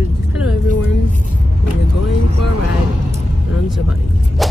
Hello everyone. We are going for a ride on Savaii.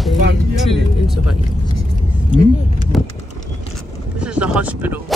Day two in Savaii. This is the hospital.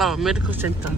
Oh, medical center.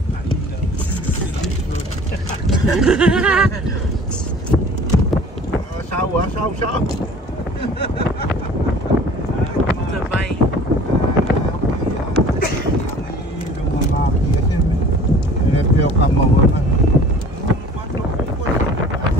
sao hả sao sao Savaii.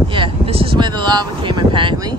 Yeah, this is where the lava came apparently.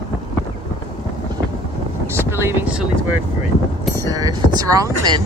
Just Sully's word for it. So if it's wrong, then.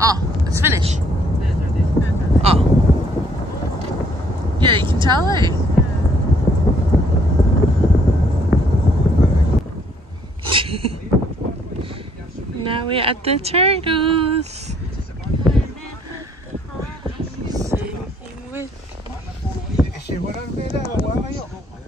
Oh, let's finish. Oh. Yeah, you can tell, eh? now we're at the turtles. Same thing with.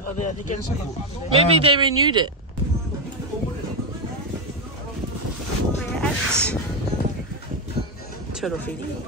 Oh, they, they get- Maybe they renewed it. We're at turtle feeding.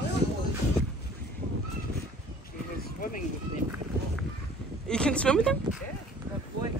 You can swim with them? We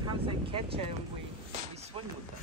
swim with them.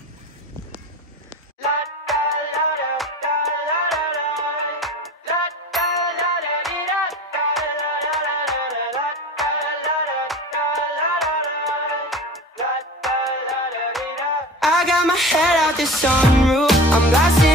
I got my head out the sunroof. I'm blasting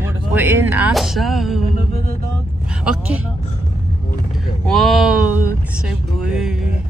We're in our show. Okay. Whoa, so blue.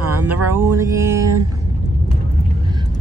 On the road again.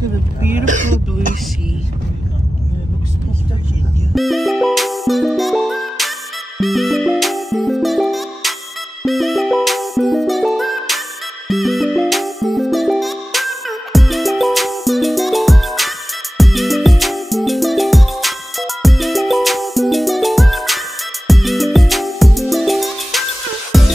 Look at the beautiful blue sea.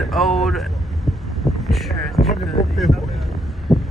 This old church. Có cái bốc tiêu.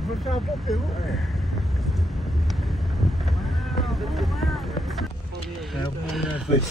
Có sao bốc tiêu?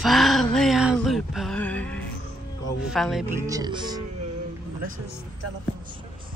Falealupo. Fale Beaches. This is telephone strips.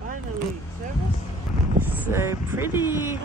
Finally, service. So pretty.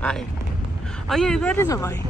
Hi. Oh yeah, that is a way.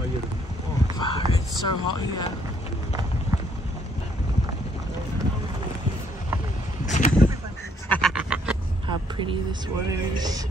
Wow, it's so hot here. How pretty this water is.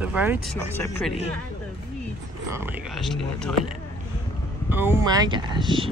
The road's not so pretty. Oh my gosh, look at the toilet. Oh my gosh.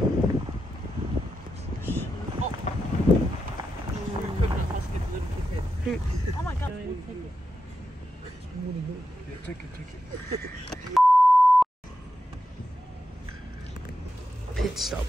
Stop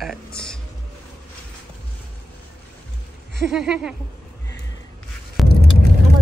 at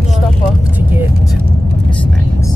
stop off to get snacks.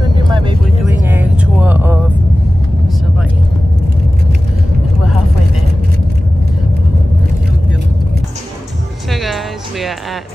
Don't my we're doing a tour of. We're halfway there. So guys, we are at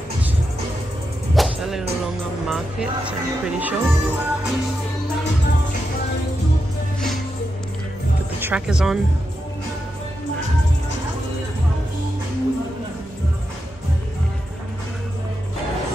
a little longer market, I'm pretty sure. trackers on.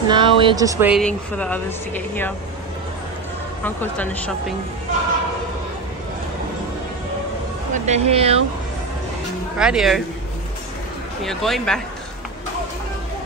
Now we're just waiting for the others to get here. Uncle's done his shopping. What the hell? Radio. We are going back.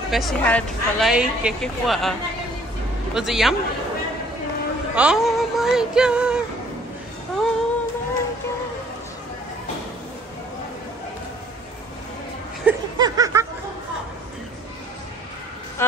Bessie had filet keke Was it yum? Oh my god!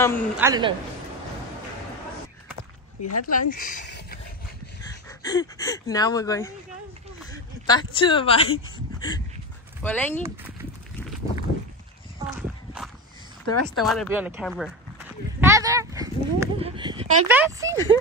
Um, I don't know. We had lunch. now we're going back to the bike. Walengi. The rest don't want to be on the camera. Heather and Bessie.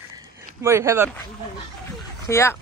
Wait, Heather. Yeah.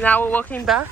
Now we're walking back.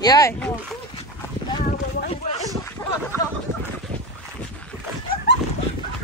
Yeah.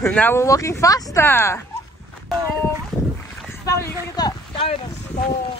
Now we're walking faster. Sally, you gotta get that. Dinosaur.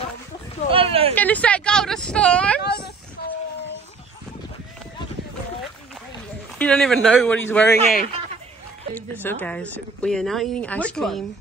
Can you say go to storms? You don't even know what he's wearing, eh? So guys, we are now eating ice cream.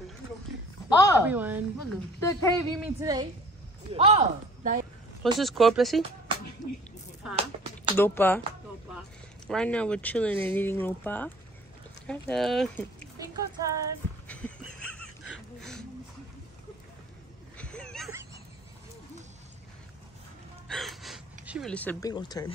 Oh, Everyone. the cave you mean today? Oh, What's this called, Bessie? Lopa. Right now we're chilling and eating lopa. Hello. bingo time. She really said bingo time.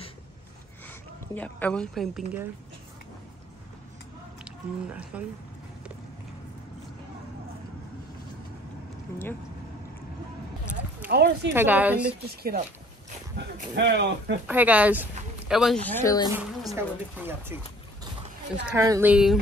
Yep, everyone's playing bingo. Mm, that's fun. Yeah. I want to see if Hey, someone can lift this kid up. Hey guys, everyone's just chilling. It's currently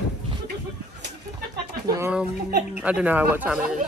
um I don't know what time it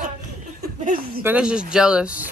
is. Becca's just jealous.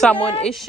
Someone is.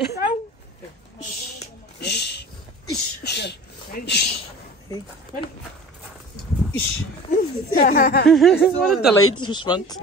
What a delayed response.